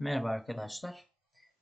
Merhaba arkadaşlar.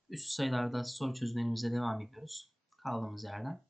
Üst sayılarda soru çözümlerimize devam ediyoruz. Kaldığımız yerden.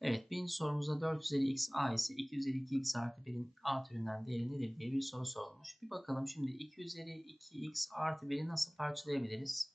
Evet birinci sorumuzda 4 üzeri x a ise 2 üzeri 2x artı 1'in a türünden değeri nedir diye bir soru sorulmuş. Bir bakalım şimdi 2 üzeri 2x artı 1'i nasıl parçalayabiliriz?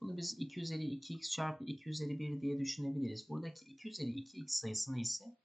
Bunu biz 2 üzeri 2x çarpı 2 üzeri 1 diye düşünebiliriz. Buradaki 2 üzeri 2x sayısını ise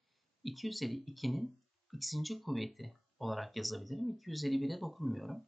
2 üzeri 2'nin x'inci kuvveti olarak yazabilirim. 2 üzeri 1'e dokunmuyorum.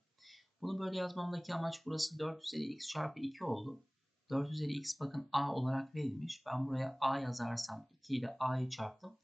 Böyle yazmamdaki amaç burası 4 üzeri x çarpı 2 oldu. 4 üzeri x bakın a olarak verilmiş. Ben buraya a yazarsam 2 ile a'yı çarptım.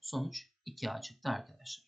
Sonuç 2a çıktı arkadaşlar.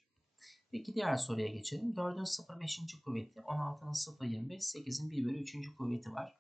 Peki diğer soruya geçelim. 4'ün 0,5. kuvveti, 16'nın 0,25, 8'in 1 bölü 3. kuvveti var.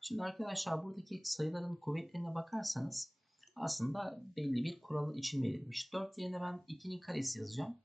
Şimdi arkadaşlar buradaki sayıların kuvvetlerine bakarsanız aslında belli bir kuralı için verilmiş. 4 yerine ben 2'nin karesi yazacağım.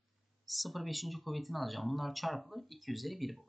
0,5. kuvvetini alacağım. Bunlar çarpılır 2 üzeri 1 bulurum.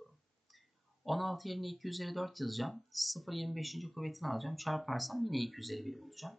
16 yerine 2 üzeri 4 yazacağım. 0,25. kuvvetini alacağım. Çarparsam yine 2 üzeri 1 bulacağım.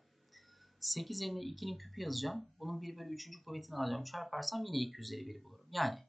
8 yerine 2'nin küpü yazacağım. Bunun 1 bölü 3. kuvvetini alacağım. Çarparsam yine 2 üzeri 1 bulurum. Yani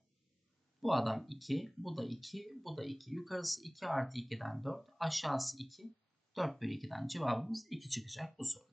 bu adam 2, bu da 2, bu da 2. Yukarısı 2 artı 2'den 4, aşağısı 2. 4 bölü 2'den cevabımız 2 çıkacak bu soruda.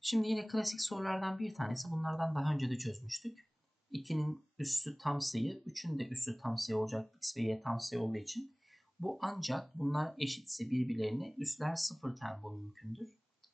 Şimdi yine klasik sorulardan bir tanesi. Bunlardan daha önce de çözmüştük. 2'nin üssü tam sayı, 3'ün de üssü tam sayı olacak x ve y tam sayı olduğu için. Bu ancak bunlar eşitse birbirlerine üsler sıfırken bu mümkündür.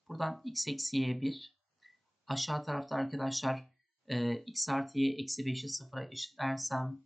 Buradan x eksi y 1. Aşağı tarafta arkadaşlar e, x artı y eksi 5'i sıfıra eşitlersem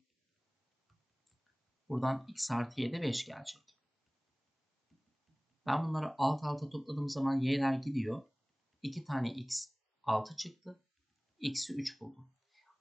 buradan x artı y de 5 gelecek. Ben bunları alt alta topladığım zaman y'ler gidiyor. 2 tane x 6 çıktı. x'i 3 buldum.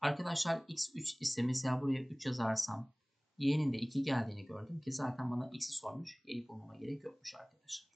Arkadaşlar x3 ise mesela buraya 3 yazarsam y'nin de 2 geldiğini gördüm ki zaten bana x'i sormuş. y'yi bulmama gerek yokmuş arkadaşlar.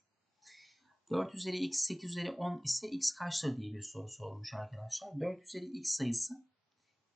4 üzeri x 8 üzeri 10 ise x kaçtır diye bir soru sorulmuş arkadaşlar. 4 üzeri x sayısı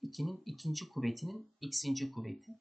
2'nin ikinci kuvvetinin x'inci kuvveti.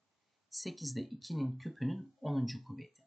8 de 2'nin küpünün 10. kuvveti.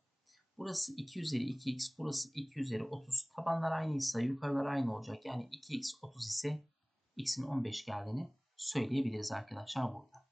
Burası 2 üzeri 2x, burası 2 üzeri 30. Tabanlar aynıysa yukarılar aynı olacak. Yani 2x 30 ise x'in 15 geldiğini söyleyebiliriz arkadaşlar burada.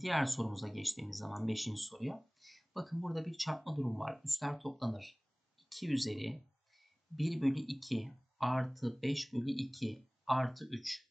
Diğer sorumuza geçtiğimiz zaman 5. soruya. Bakın burada bir çarpma durum var. Üstler toplanır. 2 üzeri 1 bölü 2 artı 5 bölü 2 artı 3.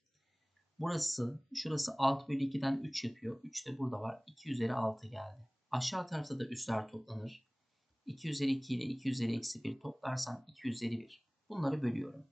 Burası, şurası 6 bölü 2'den 3 yapıyor. 3 de burada var. 2 üzeri 6 geldi. Aşağı tarafta da üstler toplanır. 2 üzeri 2 ile 2 üzeri eksi 1 toplarsam 2 üzeri 1. Bunları bölüyorum.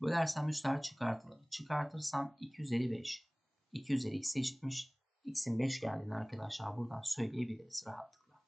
Bölersem üstler çıkartılır. Çıkartırsam 2 üzeri 5. 2 üzeri x eşitmiş. x'in 5 geldiğini arkadaşlar buradan söyleyebiliriz rahatlıkla.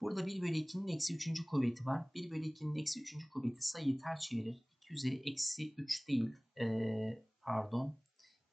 Burada 1 bölü 2'nin eksi 3. kuvveti var. 1 bölü 2'nin eksi 3. kuvveti sayıyı ters çevirir. 2 üzeri eksi 3 değil. Ee, pardon.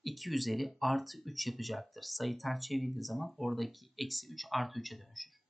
2 üzeri artı 3 yapacaktır. Sayı ters çevrildiği zaman oradaki eksi 3 artı 3'e dönüşür.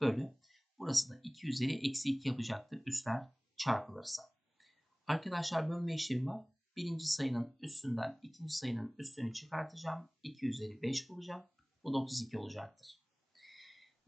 Böyle. Burası da 2 üzeri eksi 2 yapacaktır. Üstler çarpılırsa. Arkadaşlar bölme işlemi var. Birinci sayının üstünden ikinci sayının üstünü çıkartacağım. 2 üzeri 5 bulacağım. Bu da 32 olacaktır.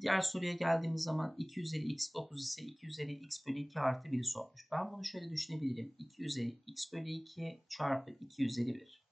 Diğer soruya geldiğimiz zaman 2 üzeri x 9 ise 2 üzeri x bölü 2 artı 1'i sormuş. Ben bunu şöyle düşünebilirim. 2 üzeri x bölü 2 çarpı 2 üzeri 1.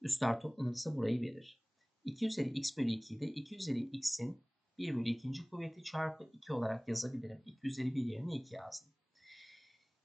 Üstler toplanırsa burayı verir. 2 üzeri x bölü 2'yi de 2 üzeri x'in 1 bölü 2. kuvveti çarpı 2 olarak yazabilirim. 2 üzeri 1 yerine 2 yazdım.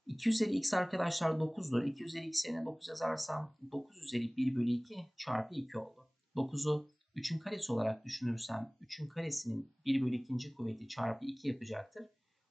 2 üzeri x arkadaşlar 9'dur. 2 üzeri x yerine 9 yazarsam 9 üzeri 1 bölü 2 çarpı 2 oldu. 9'u 3'ün karesi olarak düşünürsem 3'ün karesinin 1 bölü 2. kuvveti çarpı 2 yapacaktır.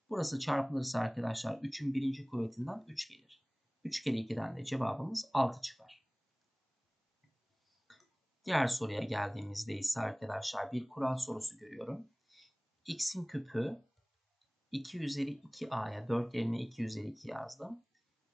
Burası çarpılırsa arkadaşlar 3'ün 1. kuvvetinden 3 gelir. 3 kere 2'den de cevabımız 6 çıkar. Diğer soruya geldiğimizde ise arkadaşlar bir kural sorusu görüyorum. x'in küpü 2 üzeri 2a'ya 4 yerine 2 üzeri 2 yazdım.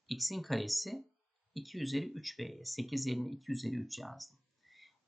x'in karesi 2 üzeri 3b'ye 8 yerine 2 üzeri 3 yazdım.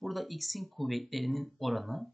Burada x'in kuvvetlerinin oranı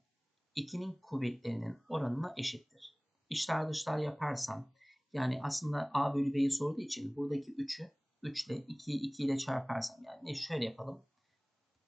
2'nin kuvvetlerinin oranına eşittir. İşler dışlar yaparsam yani aslında a bölü b'yi sorduğu için buradaki 3'ü 3 ile 2'yi 2 ile çarparsam yani ne şöyle yapalım.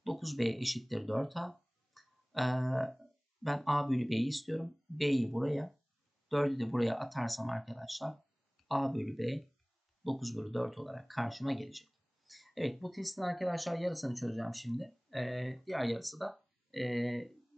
9b eşittir 4a. Ee, ben a bölü b'yi istiyorum. b'yi buraya 4'ü de buraya atarsam arkadaşlar A bölü B 9 bölü 4 olarak karşıma gelecek. Evet bu testin arkadaşlar yarısını çözeceğim şimdi. Ee, diğer yarısı da e,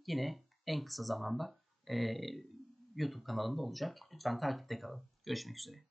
yine en kısa zamanda e, YouTube kanalımda olacak. Lütfen takipte kalın. Görüşmek üzere.